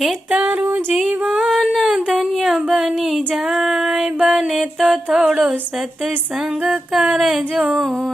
હે તારું જીવન ધન્ય બની જાય, બને તો થોડો સત્સંગ કરજો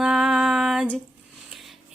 આજ.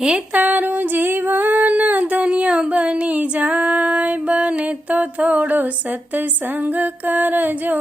હે તારું જીવન ધન્ય બની જાય, બને તો થોડો સત્સંગ કરજો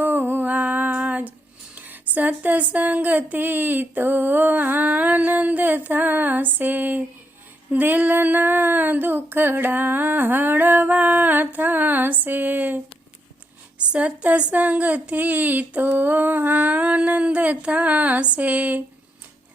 આજ. સત્સંગથી તો આનંદ થશે, દિલના દુખડા હળવા થશે સત્સંગથી તો આનંદ થશે.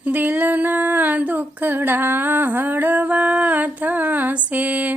દિલના દુખડા હળવા થશે.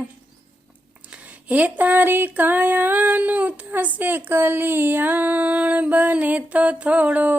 હે તારી કાયાનું થશે કલિયાણ. બને તો થોડો,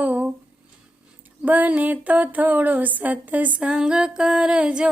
બને તો થોડો સત્સંગ કરજો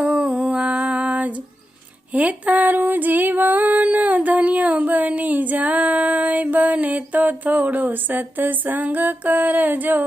આજ. હે તારું જીવન ધન્ય બની જાય બને તો થોડો સત્સંગ કરજો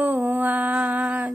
આજ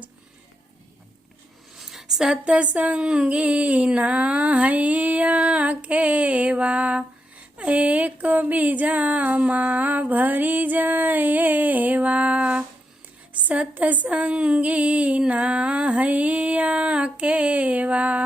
સત્સંગીના હૈયા કેવા એક બીજામાં ભરી જાય એવા સત્સંગીના હૈયા કેવા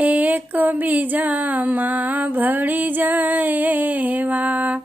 એક બીજામાં ભળી જાય એવા.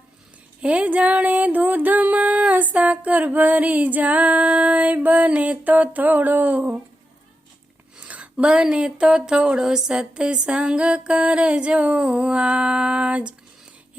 હે જાણે દૂધમાં સાકર ભરી જાય. બને તો થોડો, બને તો થોડો સત્સંગ કરજો આજ.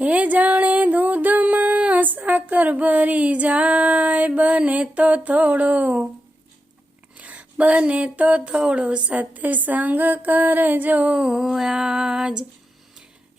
હે જાણે દૂધમાં સાકર ભરી જાય. બને તો થોડો બને તો થોડો સત્સંગ કરજો આજ.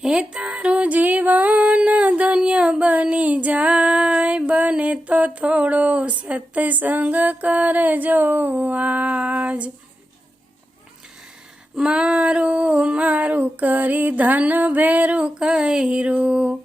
હે તારું જીવન ધન્ય બની જાય, બને તો થોડો સત્સંગ કરજો આજ. મારું મારું કરી ધન ભેરું કર્યું,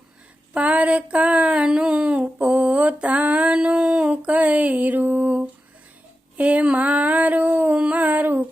પારકાનું, પોતાનું કર્યું. એ મારું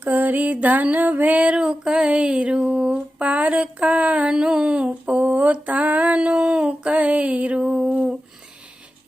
કરી ધન ભેરું કર્યું, પારકાનું, પોતાનું કર્યું.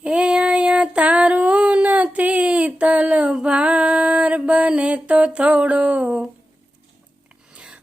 એ અહીંયા તારું નથી તલભાર બને તો થોડો,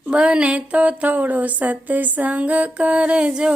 બને તો થોડો સત્સંગ કરજો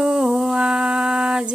આજ.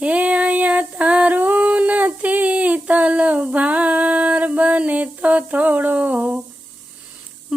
હે અહીંયા તારું નથી તલભાર બને તો થોડો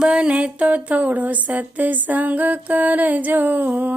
બને તો થોડો સત્સંગ કરજો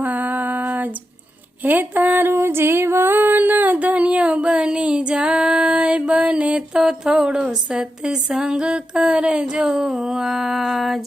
આજ. હે તારું જીવન ધન્ય બની જાય, બને તો થોડો સત્સંગ કરજો આજ.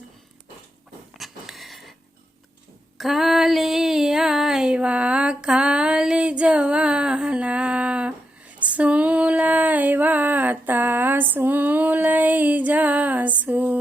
ખાલી આવ્યા ખાલી જવાના. શું લાવ્યા તા, શું લઈ જાશું?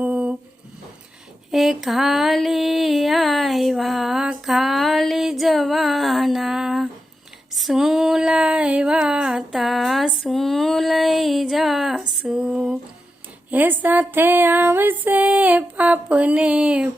એ ખાલી આવ્યા ખાલી જવાના. શું લાવ્યા તા, શું લઈ જાશું એ સાથે આવશે પાપને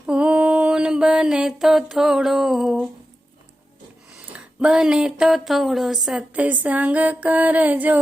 પૂન, બને તો થોડો બને તો થોડો સત્સંગ કરજો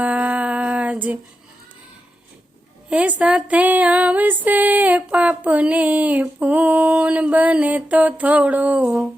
આજ. એ સાથે આવશે તો થોડો,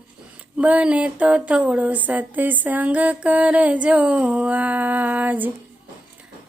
બને તો થોડો સત્સંગ કરજો આજ.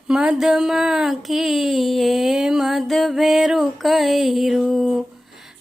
મધમાખીએ મધ ભેરું કર્યું.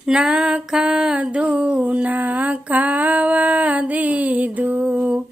ના ખાધું, ના ખાવા દીધું.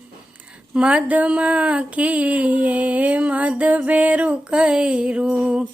મધમાખીએ મધ ભેરું કર્યું.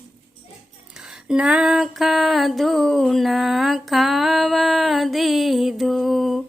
ના ખાધું ના ખાવા દીધું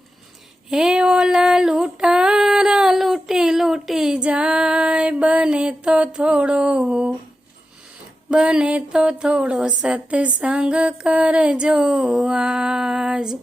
હે ઓલા લૂંટારા લૂંટી લૂંટી જાય બને તો થોડો બને તો થોડો સત્સંગ કરજો આજ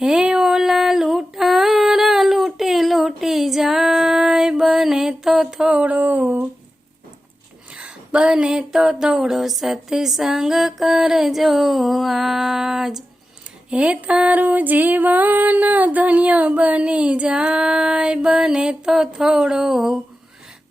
હે ઓલા લૂંટારા લૂંટી લૂંટી જાય બને તો થોડો બને તો થોડો સત્સંગ કરજો આજ. હે તારું જીવન ધન્ય બની જાય, બને તો થોડો,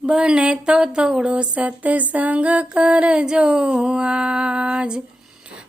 બને તો થોડો સત્સંગ કરજો આજ.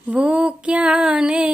ભૂખ્યાને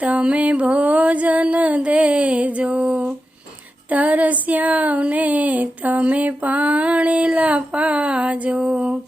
તમે ભોજન દેજો તરસ્યાઓને તમે પાણી લાપાજો.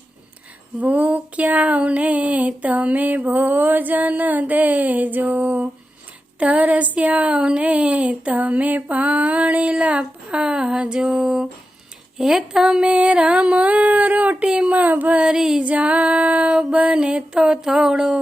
ભૂખ્યાઓને તમે ભોજન દેજો. તરસ્યાઓને તમે પાણી લાપાજો. હે તમે રામ, રોટીમાં ભરી જાઓ. બને તો થોડો,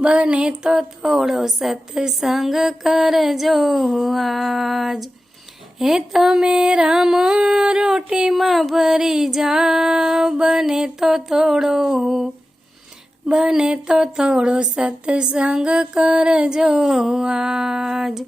બને તો થોડો સત્સંગ કરજો આજ. હે તમે રામ રોટીમાં ભરી જાઓ બને તો થોડો બને તો થોડો સત્સંગ કરજો આજ.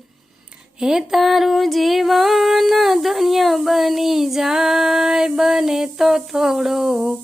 હે તારું જીવન ધન્ય બની જાય. બને તો થોડો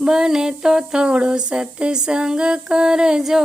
બને તો થોડો સત્સંગ કરજો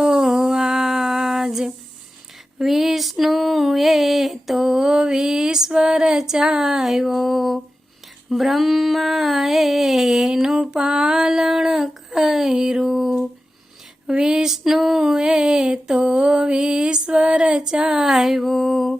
આજ. વિષ્ણુએ તો વિશ્વ રચાયો બ્રહ્માએ એનું પાલન કર્યું. વિષ્ણુએ તો વિશ્વ રચાયો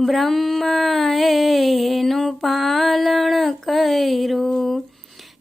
બ્રહ્માએ એનું પાલન કર્યું.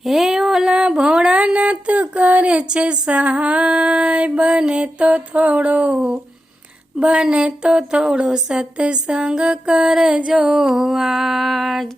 હે ઓલા ભોળાનાથ કરે છે સહાય, બને તો થોડો, બને તો થોડો સત્સંગ કરજો આજ.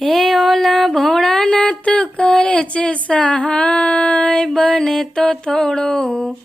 હે ઓલા ભોળાનાથ કરે છે સહાય, બને તો થોડો,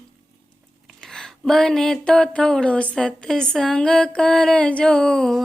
બને તો થોડો સત્સંગ કરજો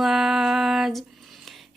આજ.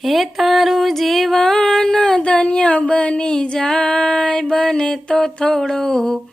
હે તારું જીવન ધન્ય બની જાય, બને તો થોડો,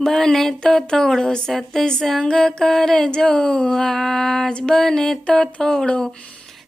બને તો થોડો સત્સંગ કરજો આજ. બને તો થોડો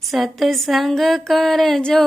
સત્સંગ કરજો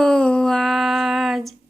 આજ.